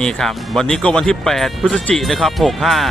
นี่ครับ วันนี้ก็วันที่ 8 พฤศจิกนะครับ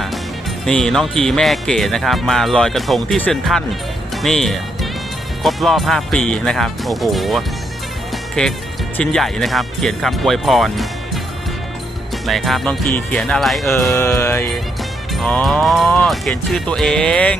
65 นี่น้องทีแม่เก๋นะครับ มาลอยกระทงที่เซนทันนี่ครบรอบ 5 ปีนะครับ โอ้โห เค้กชิ้นใหญ่นะครับ เขียนคำอวยพรไหนครับน้องทีเขียนอะไรเอ่ยอ๋อเขียนชื่อตัวเอง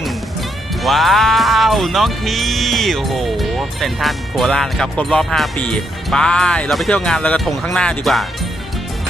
ว้าวน้องทีโอ้โหเซนทันโคราชนะครับครบรอบ 5 ปีไปเราไปเที่ยวงานลอยกระทงข้างหน้าดีกว่า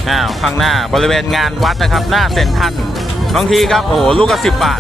อ้าวข้างหน้าบริเวณงานวัดนะครับ หน้าเซนทันน้องทีครับโอ้โหลูกก็สิบบาท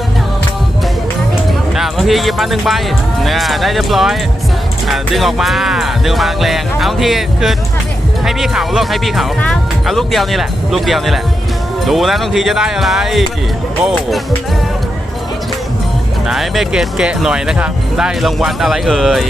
อ้าวน้องทีหยิบมาหนึ่งใบเนี่ยได้เรียบร้อยอ่าดึงออกมาดึงออกมาแรงเอาน้องทีคืนให้พี่เขาลูกให้พี่เขาเอาลูกเดียวนี่แหละ ลูกเดียวนี่แหละ ดูนะน้องทีจะได้อะไร โอ้ไหนแม่เกดแกะหน่อยนะครับ ได้รางวัลอะไรเอ่ย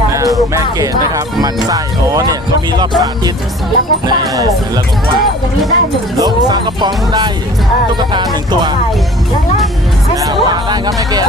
อ้าวแม่เกดนะครับ มันไส้อ๋อเนี่ยเขามีรอบสาธิตแน่แล้วก็ว่าลงซากระป๋องได้ตุ๊กตาหนึ่งตัวอ้าววางได้ครับแม่เกด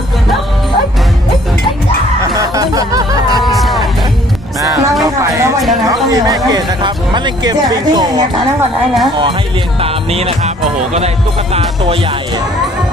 อ้าวต่อไปน้องทีแม่เกดนะครับมันเล่นเกมบิงโกนะคะนั่งก่อนได้นะขอให้เรียงตามนี้นะครับ โอ้โห ก็ได้ตุ๊กตาตัวใหญ่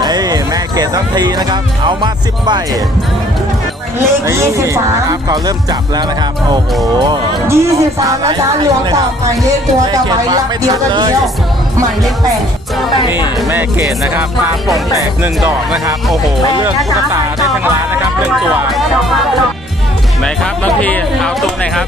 เฮ้ยแม่เกดทั้งทีนะครับ เอามาสิบใบ เลขนี่ยี่สิบสามนะครับเขาเริ่มจับแล้วนะครับ โอ้โห ยี่สิบสามนะจ๊ะรวมต่อหมายเลขตัวต่อไปหลักเดียวกันเดียวหมายเลขแปดนี่แม่เกดนะครับปลาโป่งแตกหนึ่งดอกนะครับ โอ้โห เลือกตุ๊กตาได้ทั้งร้านนะครับหนึ่งตัว ไหนครับน้องทีเอาตัวไหนครับ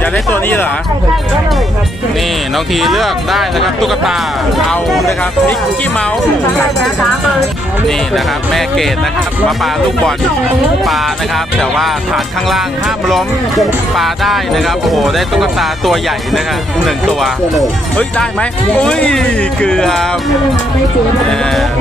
อยากได้ตัวนี้เหรอนี่น้องทีเลือกได้นะครับตุ๊กตาเอานะครับนิกกี้เมาส์นี่นะครับแม่เกดนะครับมาปาลูกบอลปลานะครับ แต่ว่าฐานข้างล่างห้ามล้มปลาได้นะครับโอ้โหได้ตุ๊กตาตัวใหญ่นะครับหนึ่งตัวเฮ้ยได้ไหมอุ้ยเกือบ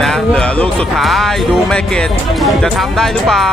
นะเหลือลูกสุดท้ายดูแม่เกดจะทำได้หรือเปล่า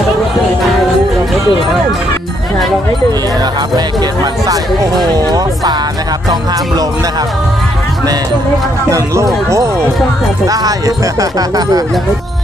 นี่นะครับแม่เกดมันไส้โอ้โหปลานะครับต้องห้ามล้มนะครับนี่หนึ่งลูกโอ้ได้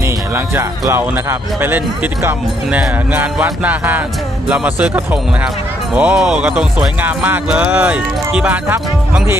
นี่หลังจากเรานะครับไปเล่นกิจกรรมเนี่ยงานวัดหน้าห้าง เรามาซื้อกระทงนะครับ โอ้กระทงสวยงามมากเลย กี่บาทครับบางที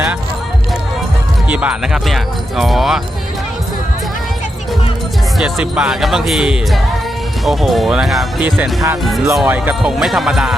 นะกี่บาทนะครับเนี่ย อ๋อ 70 บาทครับบางที โอ้โหนะครับ ที่เซนทรันลอยกระทงไม่ธรรมดา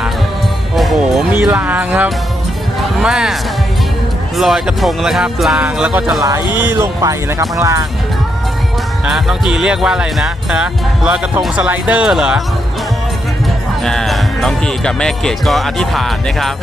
โอ้โห มีรางครับแม่ลอยกระทงนะครับรางแล้วก็จะไหลลงไปนะครับข้างล่างนะน้องทีเรียกว่าอะไรนะฮะลอยกระทงสไลเดอร์เหรออ่าน้องทีกับแม่เกดก็อธิษฐานนะครับ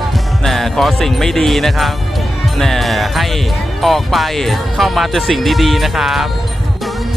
นะขอสิ่งไม่ดีนะครับนะให้ออกไปเข้ามาแต่สิ่งดีๆนะครับ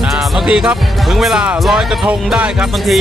อ่าบางทีครับถึงเวลาลอยกระทงได้ครับบางที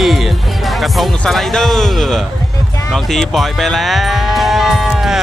กระทงสไลเดอร์น้องทีปล่อยไปแล้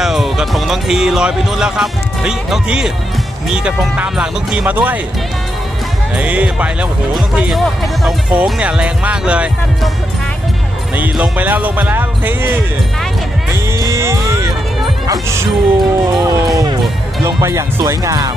วกระทงน้องทีลอยไปนู่นแล้วครับเฮ้ยน้องทีมีกระทงตามหลังน้องทีมาด้วยเฮ้ยไปแล้วโอ้โหน้องทีตรงโค้งเนี่ยแรงมากเลยนี่ลงไปแล้วลงไปแล้วน้องทีนี่เอาชูลงไปอย่างสวยงาม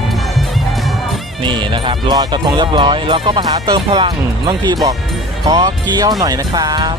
นี่นะครับลอยกระทงเรียบร้อย แล้วก็มาหาเติมพลังน้องทีบอกขอเกี๊ยวหน่อยนะครับ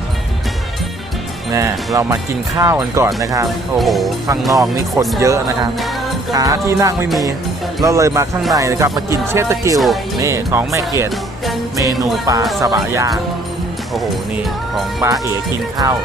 นี่เรามากินข้าวกันก่อนนะครับ โอ้โหข้างนอกนี่คนเยอะนะครับหาที่นั่งไม่มี เราเลยมาข้างในนะครับ มากินเชฟตะกิวนี่ของแม่เกดเมนูปลาสบะย่างโอ้โหนี่ของปลาเอ๋กินข้าว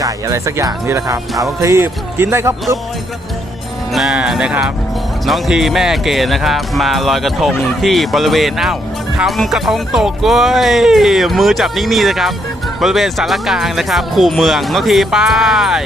ไก่อะไรสักอย่างนี่แหละครับเอาบางทีกินได้ครับอึ๊บ น่านะครับ น้องทีแม่เกดนะครับ มาลอยกระทงที่บริเวณอ้าวทำกระทงตกเว้ยมือจับนิ่งๆนะครับ บริเวณสารกลางนะครับ คู่เมืองน้องทีป้าย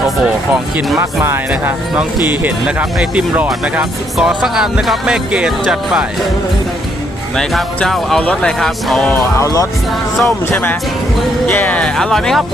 โอ้โหของกินมากมายนะครับ น้องทีเห็นนะครับไอติมหลอดนะครับขอสักอันนะครับ แม่เกดจัดไปไหนครับเจ้าเอารถอะไรครับอ๋อเอารถส้มใช่ไหมแย่อร่อยไหมครับ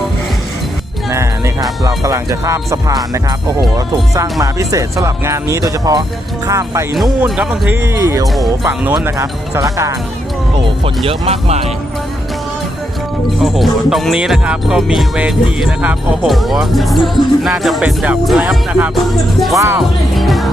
น่านี่ครับเรากำลังจะข้ามสะพานนะครับโอ้โห ถูกสร้างมาพิเศษสำหรับงานนี้โดยเฉพาะข้ามไปนู่นครับบางทีโอ้โหฝั่งโน้นนะครับสารกลางโอ้โหคนเยอะมากมายโอ้โห ตรงนี้นะครับก็มีเวทีนะครับ โอ้โห น่าจะเป็นแบบแรปนะครับ ว้าว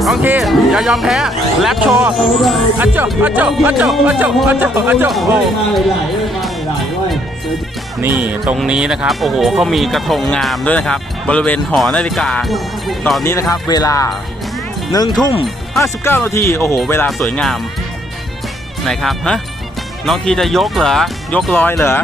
โอเคอย่ายอมแพ้แรปโชว์อะเจ้าอะเจ้าอะเจ้าอะเจ้าอะเจ้าอะเจ้าโอ้ นี่ตรงนี้นะครับ โอ้โหเขามีกระทงงามด้วยนะครับ บริเวณหอนาฬิกา ตอนนี้นะครับ เวลาหนึ่งทุ่ม59นาทีโอ้โห เวลาสวยงามไหนครับฮะน้องทีจะยกเหรอยกลอยเหรอ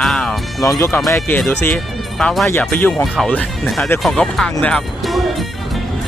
อ้าวลองยกกับแม่เกดดูซิป้าว่าอย่าไปยุ่งของเขาเลยนะเดี๋ยวของเขาพังนะครับ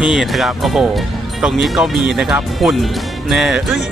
นี่นะครับโอ้โห ตรงนี้ก็มีนะครับหุ่นแน่เอ้ย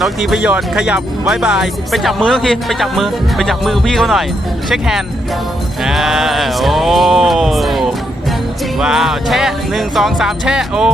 น้องทีไปหยอดขยับบายบาย ไปจับมือน้องทีไปจับมือ ไปจับมือพี่เขาหน่อย เช็คแฮนด์อ่าโอ้ว้าวแช่หนึ่งสองสามแช่โอ้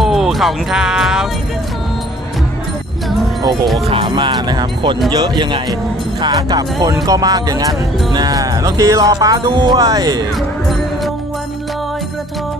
ขอบคุณครับโอ้โหขามานะครับ คนเยอะยังไง ขากับคนก็มากอย่างนั้นนะน้องทีรอป้าด้วยวันลอยกระทง